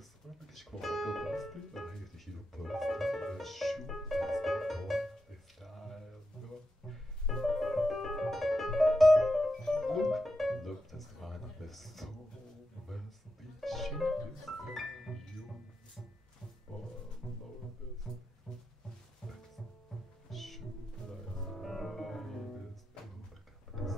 das war eine Quark, das Ding, eine Hilo, das Schuh, das Dauer.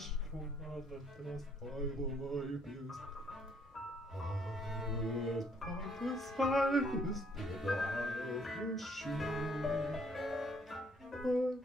I'm this final life is. Always prophesied this big I'll. But.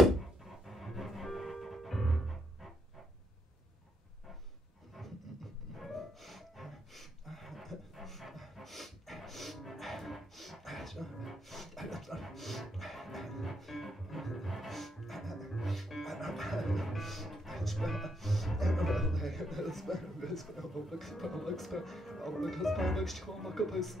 das ist mein Wechsel, aber ich kann nicht mehr aber ich kann nicht mehr wachsen.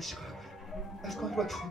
Ich kann nicht mehr wachsen.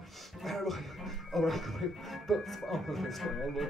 Aber ich kann nicht mehr wachsen. Das ist mein Wechsel, aber ich kann nicht mehr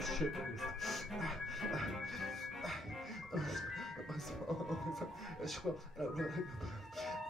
wachsen. Ich kann nicht mehr wachsen. Ich kann nicht mehr wachsen.